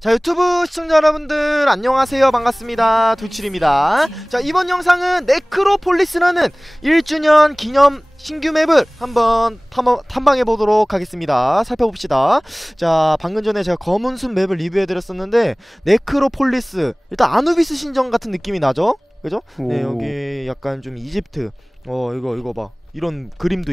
자 유튜브 시청자 여러분들 안녕하세요. 반갑습니다. 두칠입니다. 자 이번 영상은 네크로폴리스라는 1주년 기념 신규 맵을 한번 탐, 탐방해 보도록 하겠습니다. 살펴봅시다. 자 방금 전에 제가 검은숲 맵을 리뷰해 드렸었는데 네크로폴리스. 일단 아누비스 신전 같은 느낌이 나죠? 그죠? 네 오. 여기 약간 좀 이집트. 어 이거 이거 봐. 이런 그림도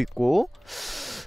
있고.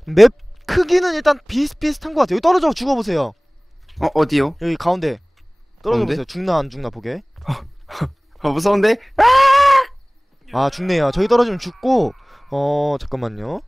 맵 크기는 일단 비슷비슷한 것 같아요. 여기 떨어져 죽어보세요 어 어디요? 여기 가운데 떨어져 가운데? 보세요. 죽나 안 죽나 보게. 어 무서운데? 아 죽네요. 저기 떨어지면 죽고 어 잠깐만요.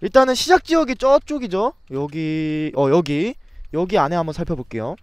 일단은 시작 지역이 저쪽이죠. 여기 어 여기 여기 안에 한번 살펴볼게요.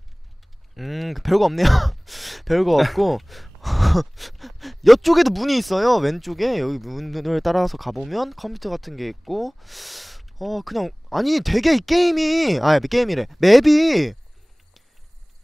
음 별거 없네요. 별거 없고 이쪽에도 문이 있어요. 왼쪽에 여기 문을 따라서 가보면 컴퓨터 같은 게 있고 어 그냥 아니 되게 이 게임이 아 게임이래 맵이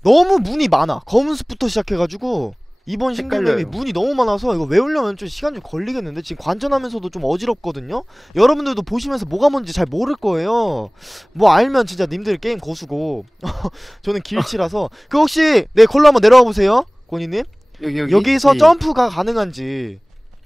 너무 문이 많아. 검은숲부터 시작해가지고 이번 싱글 맵이 헷갈려요. 문이 너무 많아서 이거 외우려면 좀 시간 좀 걸리겠는데 지금 관전하면서도 좀 어지럽거든요. 여러분들도 보시면서 뭐가 뭔지 잘 모를 거예요. 뭐 알면 진짜 님들 게임 고수고. 저는 길치라서. 그 혹시 네 걸로 한번 내려와 보세요 고니님. 여기 여기. 여기서 이- 점프가 가능한지.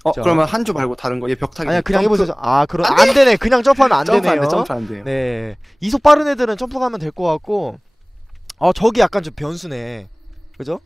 어 자. 그러면 한줄 말고 다른 거 얘 벽타기 아니야 그냥 점프- 해보세요. 아 그럼 안 되네. 그냥 점프하면 안 점프 되네요. 안 돼 점프 안 돼요. 네. 이속 빠른 애들은 점프 가면 될 것 같고 어 저기 약간 좀 변수네. 그죠?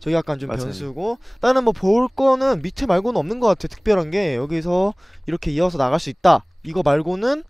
저기 약간 좀 맞아요. 변수고 다른 뭐 볼 거는 밑에 말고는 없는 것 같아 특별한 게. 여기서 이렇게 이어서 나갈 수 있다. 이거 말고는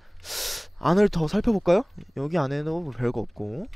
안을 더 살펴볼까요? 여기 안에는 뭐 별거 없고.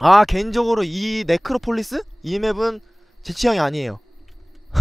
아 개인적으로 이 네크로폴리스? 이 맵은 제 취향이 아니에요.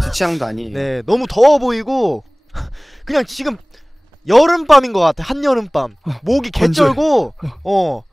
제 취향도 아니에요. 네 너무 더워 보이고 그냥 지금 여름밤인 것 같아 한여름밤. 목이 건조해. 개쩔고 어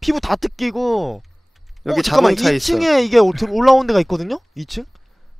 피부 다 뜯기고 여기 어, 잠깐만 자동차 있어 2층에 이게 올- 올라온 데가 있거든요? 2층?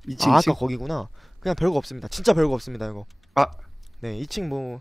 2층 아 2층 아까 거기구나. 그냥 별거 없습니다. 진짜 별거 없습니다 이거. 아. 네 2층 뭐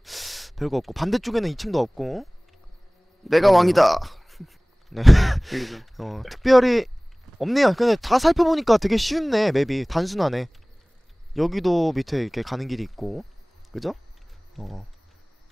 별거 없고. 반대쪽에는 2층도 없고. 내가 맞아요. 왕이다. 네. 어. 특별히 없네요. 근데 다 살펴보니까 되게 쉽네 맵이. 단순하네. 여기도 밑에 이렇게 가는 길이 있고. 그죠? 어.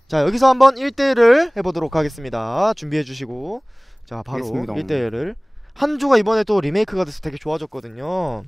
자 여기서 한번 1대1을 해보도록 하겠습니다. 준비해 주시고. 자 바로 알겠습니다. 1대1을 한주가 이번에 또 리메이크가 돼서 되게 좋아졌거든요.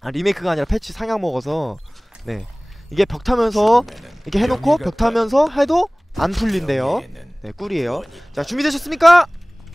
아 리메이크가 아니라 패치 상향 먹어서. 네. 이게 벽 타면서 이렇게 해놓고 벽 타면서 해도 안 풀린대요. 네 꿀이에요. 자 준비되셨습니까?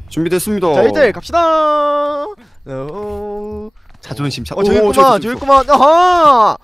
준비됐습니다. 자 1대1 갑시다. 어, 자존심 차 어 저기 오, 있구만 저기. 있구만. 아하!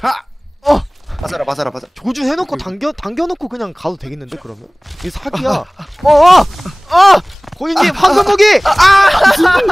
하! 어! 맞아라 맞아라 맞아 조준 해놓고 그- 당겨 당겨놓고 그냥 가도 되겠는데 그러면? 이게 사기야. 어아 아! 본인님 아. 황금무기! 아!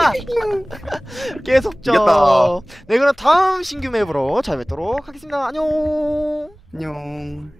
아! 계속 져. 네 그럼 다음 신규 맵으로 잘 뵙도록 하겠습니다. 안녕. 안녕.